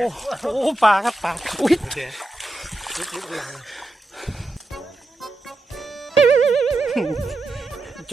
โอ้โหปลาครับปลาอุ้ย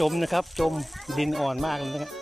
จมนะครับ จมดินอ่อนมากเลยนะครับ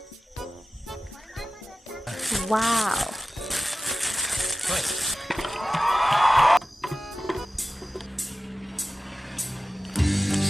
ว้าว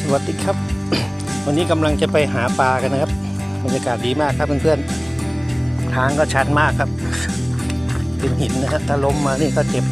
สวัสดีครับ วันนี้กำลังจะไปหาปลากันนะครับบรรยากาศดีมากครับเพื่อนๆทางก็ชันมากครับ เป็นหินนะครับถ้าล้มมานี่ก็เจ็บ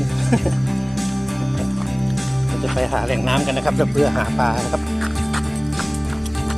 เราจะไปหาแหล่งน้ำกันนะครับเพื่อหาปลานะครับ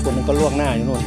คนก็ล่วงหน้าอยู่นู่น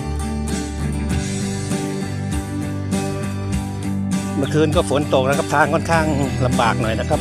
เมื่อคืนก็ฝนตกนะครับทางค่อนข้างลำบากหน่อยนะครับ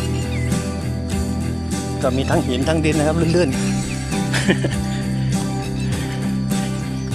ก็มีทั้งหินทั้งดินนะครับลื่นๆ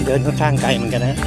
เดินค่อนข้างไกลเหมือนกันนะฮะ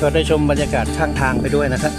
ก็ได้ชมบรรยากาศข้างทางไปด้วยนะครับ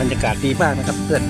บรรยากาศดีมากนะครับเพื่อน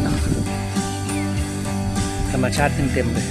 ธรรมชาติเต็มๆเลย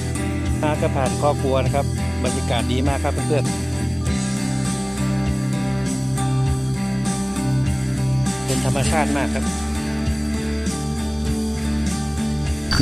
มาก็ผ่านครอบครัวนะครับ บรรยากาศดีมากครับเพื่อนๆเป็นธรรมชาติมากครับ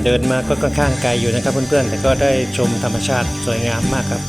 เดินมาก็ค่อนข้างไกลอยู่นะครับเพื่อนๆแต่ก็ได้ชมธรรมชาติสวยงามมากครับ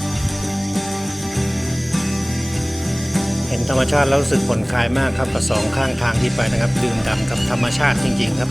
นธรรมชาติแล้วรู้สึกผ่อนคลายมากครับกับสองข้างทางที่ไปนะครับดื่มด่ำกับธรรมชาติจริง ๆ ครับ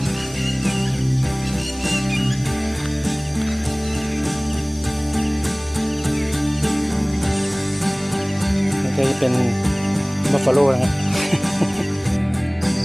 มันก็จะเป็นบัฟฟาโลนะครับ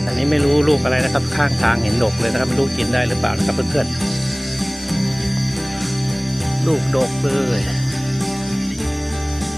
อันนี้ไม่รู้ลูกอะไรนะครับ ข้างทางเห็นดกเลยนะครับไม่รู้กินได้หรือเปล่านะครับเพื่อนๆ ลูกดกเลย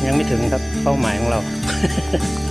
ยังไม่ถึงครับเป้าหมายของเราเ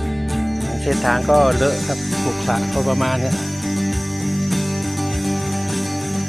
ส้นทางก็เลอะครับขรุขระก็ประมาณเนี้ย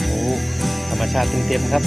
โอ้ธรรมชาติเต็มๆครับ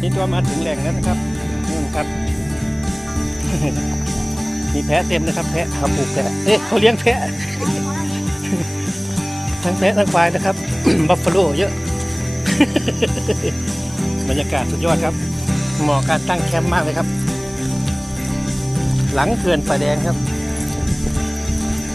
นี่ตัวมาถึงแหล่งแล้วนะครับนู่นครับ มีแพะเต็มนะครับ แพะเขาปลูกแพะเอ๊ะเขาเลี้ยงแพะทั้งแพะทั้งควายนะครับ บัฟฟาโลเยอะ บรรยากาศสุดยอดครับ เหมาะการตั้งแคมป์มากเลยครับ หลังเขื่อนไฟแดงครับ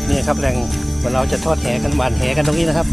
นี่ครับแหล่งเราจะทอดแหกันหวานแหกันตรงนี้นะครับ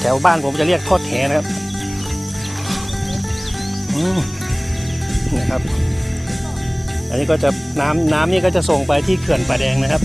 แถวบ้านผมจะเรียกทอดแหนะครับอืมนะครับ อันนี้ก็จะน้ำน้ำนี่ก็จะส่งไปที่เขื่อนไฟแดงนะครับ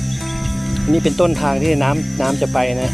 นี่เป็นต้นทางที่น้ำน้ำจะไปนะ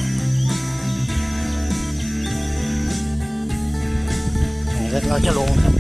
นี่เราจะลงครับ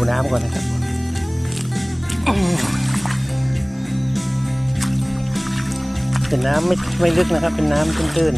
ดูน้ำก่อนนะครับเป็นน้ำไม่ไม่ลึกนะครับ เป็นน้ำตื้น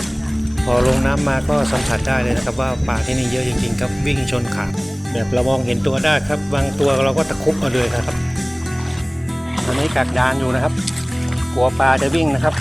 ๆพอลงน้ำมาก็สัมผัสได้เลยนะครับ ว่าปลาที่นี่เยอะจริงๆครับวิ่งชนขาดแบบเรามองเห็นตัวได้ครับ บางตัวเราก็ตะครุบเอาเลยนะครับอันนี้กักดานอยู่นะครับ กลัวปลาจะวิ่งนะครับ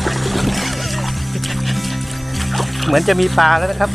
เหมือนจะมีปลาแล้วนะครับ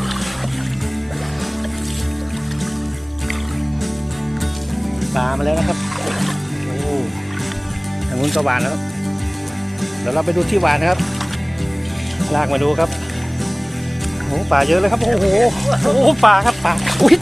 ปลามาแล้วนะครับโอ้ทางนู้นก็หวานแล้วครับเดี๋ยวเราไปดูที่หวานนะครับ ลากมาดูครับโอ้ปลาเยอะเลยครับ โอ้โหโอ้ปลาครับปลาอุ้ย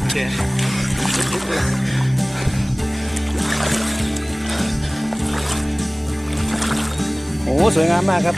โอ้สวยงามมากครับ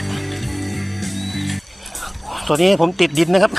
ตัวนี้ผมติดดินนะครับ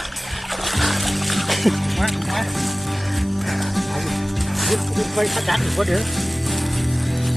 ไปขจัดอีกคนเดียว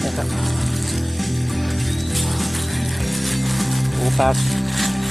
นะครับโอ้ปลา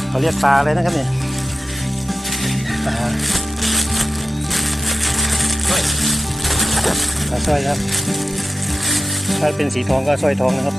เขาเรียกปลาอะไรนะครับเนี่ยปลาปลาสร้อยครับ ถ้าเป็นสีทองก็สร้อยทองนะครับ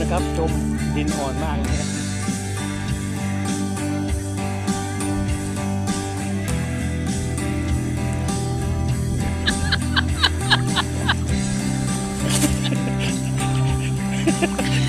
นะครับ จมดินอ่อนมากเลยนะครับ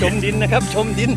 จมดินนะครับ ชมดิน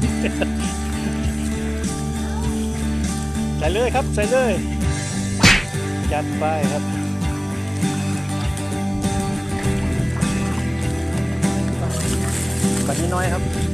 ใส่เลยครับ ใส่เลยจัดไปครับแบบนี้น้อยครับ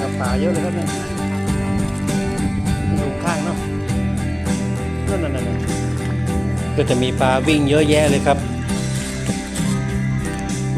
ครับป่าเยอะเลยครับเนี่ยอยู่ข้างเนาะนั่นนั่นนั่นก็จะมีปลาวิ่งเยอะแยะเลยครับ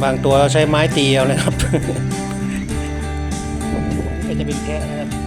บางตัวเราใช้ไม้ตีเอาเลยครับ ก็จะเป็นแกะนะครับ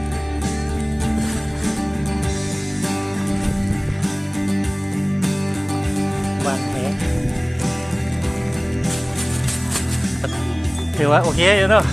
ถือว่าโอเคอยู่เนาะ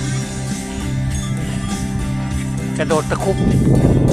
กระโดดตะคุบ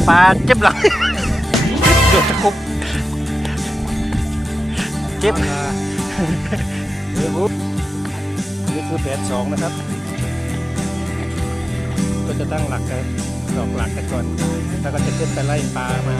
ปลาเจ็บหลังกระโดดตะคุบเจ็บนี่คือแผนสองนะครับ ก็จะตั้งหลักกันดอกหลักกันก่อน แล้วก็จะขึ้นไปไล่ปลามา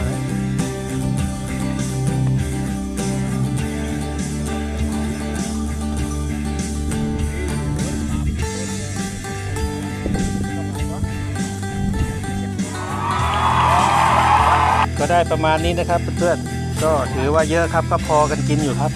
ได้ประมาณนี้นะครับเพื่อนๆก็ถือว่าเยอะครับก็พอกันกินอยู่ครับ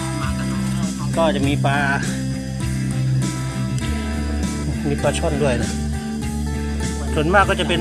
ก็จะมีปลา มีปลาช่อนด้วยนะส่วนมากก็จะเป็น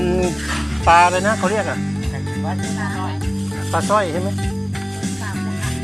ปลาเลยนะเขาเรียกอะปลาสร้อยใช่ไหม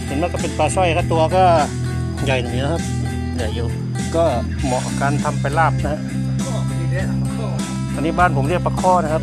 ส่วนมากก็เป็นปลาสร้อยครับตัวก็ใหญ่หน่อยนะครับใหญ่อยู่ก็เหมาะกับการทำไปลาบนะอันนี้บ้านผมเรียกปลาข้อนะครับ